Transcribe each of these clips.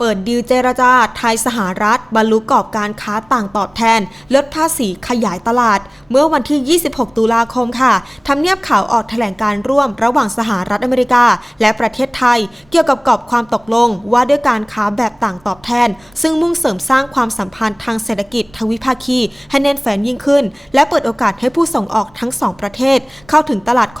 เปิดดีลเจรจาไทยสหรัฐ บรรลุกรอบการค้าต่างตอบแทน ลดภาษีขยายตลาด เมื่อวันที่ 26 ตุลาคมค่ะทำเนียบข่าวออกแถลงการร่วมระหว่างสหรัฐอเมริกา และประเทศไทย เกี่ยวกับกรอบความตกลงว่าด้วยการค้าแบบต่างตอบแทน ซึ่งมุ่งเสริมสร้างความสัมพันธ์ทางเศรษฐกิจทวิภาคีให้แน่นแฟนยิ่งขึ้น และเปิดโอกาสให้ผู้ส่งออกทั้งสองประเทศ เข้าถึงตลาดข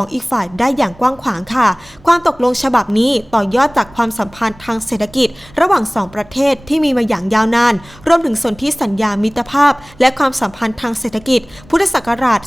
องอีกฝ่ายได้อย่างกว้างขวางค่ะ ความตกลงฉบับนี้ต่อยอดจากความสัมพันธ์ทางเศรษฐกิจ ระหว่างสองประเทศที่มีมาอย่างยาวนาน รวมถึงสนธิสัญญามิตรภาพ และความสัมพันธ์ทางเศรษฐกิจ พุทธศักราช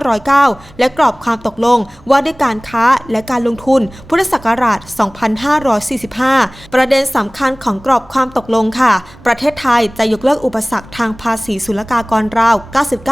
2509 และกรอบความตกลงว่าด้วยการค้าและการลงทุน พุทธศักราช 2545 ประเด็นสำคัญของกรอบความตกลงค่ะ ประเทศไทยจะยกเลิกอุปสรรคทางภาษีศุลกากรราว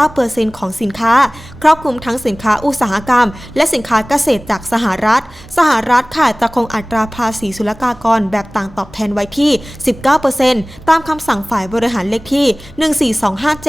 99%ของสินค้า ครอบคลุมทั้งสินค้าอุตสาหกรรม และสินค้าเกษตรจากสหรัฐ สหรัฐค่ะจะคงอัตราภาษีศุลกากรแบบต่างตอบแทนไว้ที่19%ตามคำสั่งฝ่ายบริหารเลขที่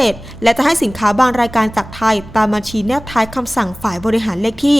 14257 และจะให้สินค้าบางรายการจากไทย ตามบัญชีแนบท้ายคำสั่งฝ่ายบริหารเลขที่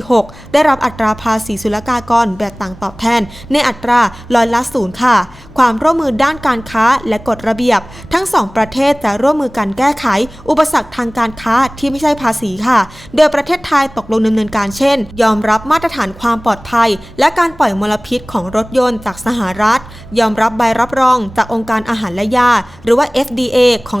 14346 ได้รับอัตราภาษีศุลกากรแบบต่างตอบแทน ในอัตราร้อยละศูนย์ค่ะ ความร่วมมือด้านการค้าและกฎระเบียบ ทั้งสองประเทศจะร่วมมือกันแก้ไข อุปสรรคทางการค้าที่ไม่ใช่ภาษีค่ะ โดยประเทศไทยตกลงดำเนินการเช่น ยอมรับมาตรฐานความปลอดภัย และการปล่อยมลพิษของรถยนต์จากสหรัฐยอมรับใบรับรองจากองค์การอาหารและยา หรือว่า FDA ของ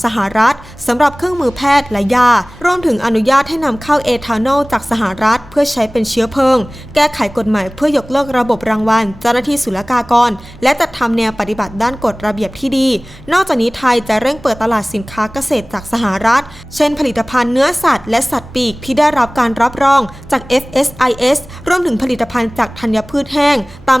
สหรัฐสำหรับเครื่องมือแพทย์และยารวมถึงอนุญาตให้นำเข้าเอทานอลจากสหรัฐ เพื่อใช้เป็นเชื้อเพลิง แก้ไขกฎหมายเพื่อยกเลิกระบบรางวัล เจ้าหน้าที่ศุลกากร และจัดทำแนวปฏิบัติด้านกฎระเบียบที่ดี นอกจากนี้ไทยจะเร่งเปิดตลาดสินค้าเกษตรจากสหรัฐ เช่น ผลิตภัณฑ์เนื้อสัตว์และสัตว์ปีกที่ได้รับการรับรองจาก FSIS รวมถึงผลิตภัณฑ์จากธัญพืชแห้ง ตาม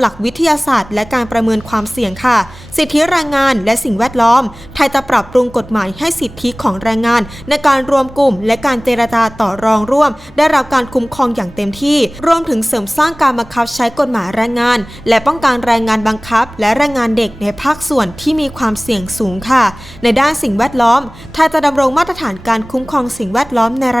หลักวิทยาศาสตร์ และการประเมมินความเสี่ยงค่ะ สิทธิแรงงานและสิ่งแวดล้อม ไทยจะปรับปรุงกฎหมายให้สิทธิของแรงงาน ในการรวมกลุ่ม และการเจรจาต่อรองร่วม ได้รับการคุ้มครองอย่างเต็มที่ รวมถึงเสริมสร้างการบังคับใช้กฎหมายแรงงาน และป้องกันแรงงานบังคับ และแรงงานเด็กในภาคส่วนที่มีความเสี่ยงสูงค่ะ ในด้านสิ่งแวดล้อม ไทยจะดำรงมาตรฐานการคุ้มครองสิ่งแวดล้อมในร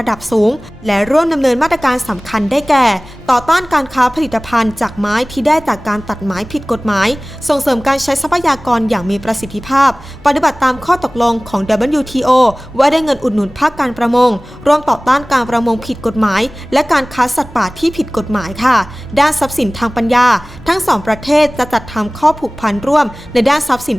ะดับสูงและร่วมดำเนินมาตรการสำคัญได้แก่ ต่อต้านการค้าผลิตภัณฑ์จากไม้ที่ได้จากการตัดไม้ผิดกฎหมาย ส่งเสริมการใช้ทรัพยากรอย่างมีประสิทธิภาพ ปฏิบัติตามข้อตกลงของ WTO ว่าได้เงินอุดหนุนภาคการประมง ร่วมต่อต้านการประมงผิดกฎหมาย และการค้าสัตว์ป่าที่ผิดกฎหมายค่ะ ด้านทรัพย์สินทางปัญญา ทั้งสองประเทศจะจัดทำข้อผูกพันร่วม ในด้านทรัพย์สิน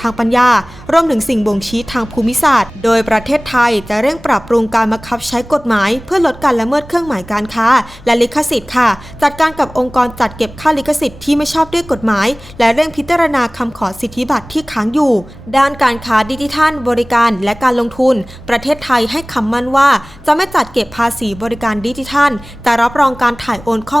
ทางปัญญารวมถึงสิ่งบ่งชี้ทางภูมิศาสตร์ โดยประเทศไทยจะเร่งปรับปรุงการบังคับใช้กฎหมาย เพื่อลดการละเมิดเครื่องหมายการค้า และลิขสิทธิ์ค่ะ จัดการกับองค์กรจัดเก็บค่าลิขสิทธิ์ที่ไม่ชอบด้วยกฎหมาย และเร่งพิจารณาคำขอสิทธิบัตรที่ค้างอยู่ ด้านการค้าดิจิทัล บริการและการลงทุน ประเทศไทยให้คำมั่นว่า จะไม่จัดเก็บภาษีบริการดิจิทัล แต่รับรองการถ่ายโอนข้อ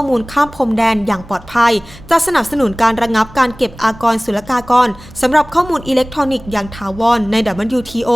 มูลข้ามพรมแดนอย่างปลอดภัย จะสนับสนุนการระงับการเก็บอากรศุลกากรสำหรับข้อมูลอิเล็กทรอนิกส์อย่างถาวรใน WTO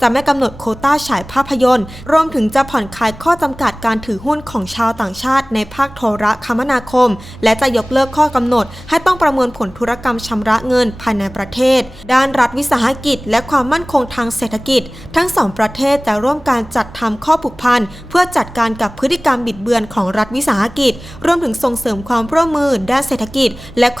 จะไม่กำหนดโคต้าฉายภาพยนตร์ รวมถึงจะผ่อนคลายข้อจำกัดการถือหุ้นของชาวต่างชาติในภาคโทรคมนาคม และจะยกเลิกข้อกำหนด ให้ต้องประเมินผลธุรกรรมชำระเงินภายในประเทศ ด้านรัฐวิสาหกิจ และความมั่นคงทางเศรษฐกิจ ทั้งสองประเทศจะร่วมการจัดทำข้อผูกพันเพื่อจัดการกับพฤติกรรมบิดเบือนของรัฐวิสาหกิจ รวมถึงส่งเสริมความร่วมมือด้านเศรษฐกิจ และค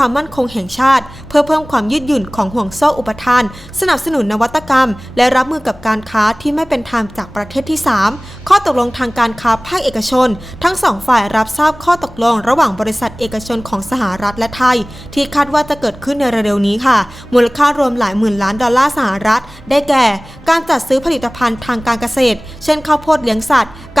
วามมั่นคงแห่งชาติ เพื่อเพิ่มความยืดหยุ่นของห่วงโซ่อุปทาน สนับสนุนนวัตกรรม และรับมือกับการค้าที่ไม่เป็นธรรมจากประเทศที่ 3 ข้อตกลงทางการค้าภาคเอกชน ทั้งสองฝ่ายรับทราบข้อตกลง ระหว่างบริษัทเอกชนของสหรัฐและไทย ที่คาดว่าจะเกิดขึ้นในเร็วๆนี้ค่ะ มูลค่ารวมหลายหมื่นล้านดอลลาร์สหรัฐ ได้แก่ การจัดซื้อผลิตภัณฑ์ทางการเกษตร เช่นข้าวโพดเลี้ยงสัตว์ ก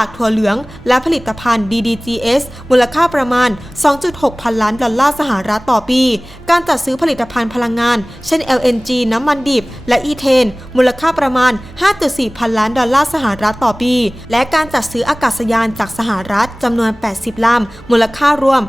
ากถั่วเหลือง และผลิตภัณฑ์ DDGS มูลค่าประมาณ 2.6 พันล้านดอลลาร์สหรัฐต่อปี การจัดซื้อผลิตภัณฑ์พลังงาน เช่น LNG น้ำมันดิบ และอีเทน มูลค่าประมาณ 5.4 พันล้านดอลลาร์สหรัฐต่อปี และการจัดซื้ออากาศยานจากสหรัฐจำนวน 80 ลำ มูลค่ารวม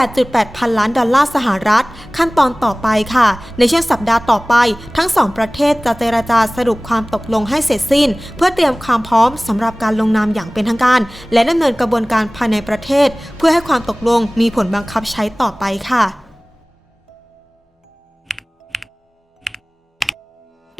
18.8 พันล้านดอลลาร์สหรัฐ ขั้นตอนต่อไปค่ะ ในช่วงสัปดาห์ต่อไป ทั้งสองประเทศจะเจรจาสรุปความตกลงให้เสร็จสิ้น เพื่อเตรียมความพร้อมสำหรับการลงนามอย่างเป็นทางการ และดำเนินกระบวนการภายในประเทศ เพื่อให้ความตกลงมีผลบังคับใช้ต่อไปค่ะ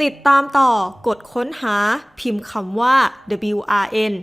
ติดตามต่อกดค้นหาพิมพ์คำว่า WRN